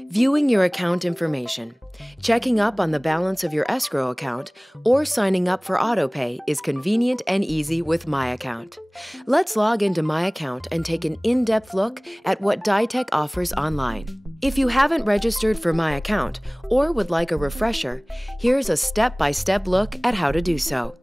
Viewing your account information, checking up on the balance of your escrow account, or signing up for AutoPay is convenient and easy with My Account. Let's log into My Account and take an in-depth look at what Ditech offers online. If you haven't registered for My Account or would like a refresher, here's a step-by-step look at how to do so.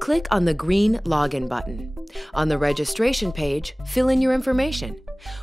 Click on the green Login button. On the registration page, fill in your information.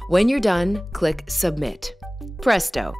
When you're done, click Submit. Presto!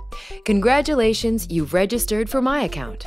Congratulations, you've registered for My Account.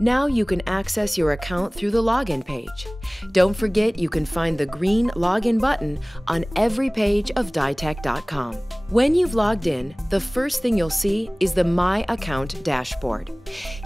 Now you can access your account through the login page. Don't forget you can find the green login button on every page of Ditech.com. When you've logged in, the first thing you'll see is the My Account dashboard.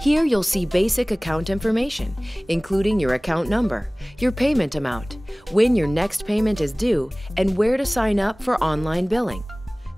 Here you'll see basic account information, including your account number, your payment amount, when your next payment is due, and where to sign up for online billing.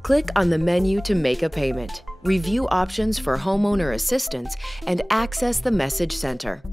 Click on the menu to make a payment, review options for homeowner assistance, and access the Message Center.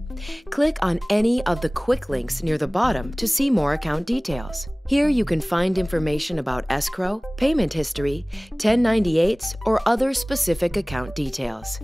Click on any of the quick links near the bottom to see more account details. Here you can find information about escrow, payment history, 1098s, or other specific account details.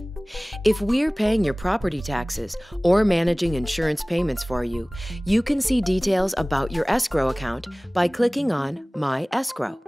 If we're paying your property taxes or managing insurance payments for you, you can see details about your escrow account by clicking on My Escrow.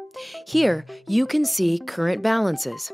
Here, you can see current balances,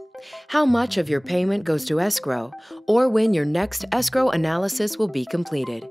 how much of your payment goes to escrow, or when your next escrow analysis will be completed.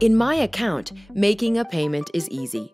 In My Account, making a payment is easy.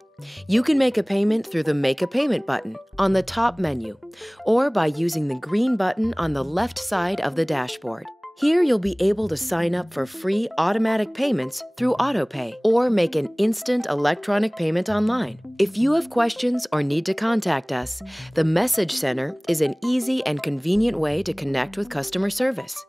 You can make a payment through the Make a Payment button on the top menu, or by using the green button on the left side of the dashboard. Here you'll be able to sign up for free automatic payments through AutoPay or make an instant electronic payment online. If you have questions or need to contact us, the Message Center is an easy and convenient way to connect with customer service.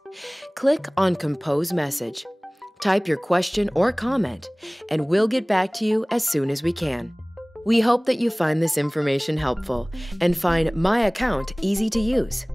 Click on Compose Message. Type your question or comment, and we'll get back to you as soon as we can. We hope that you find this information helpful and find My Account easy to use.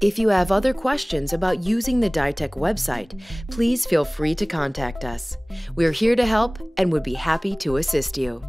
If you have other questions about using the Ditech website, please feel free to contact us. We're here to help and would be happy to assist you.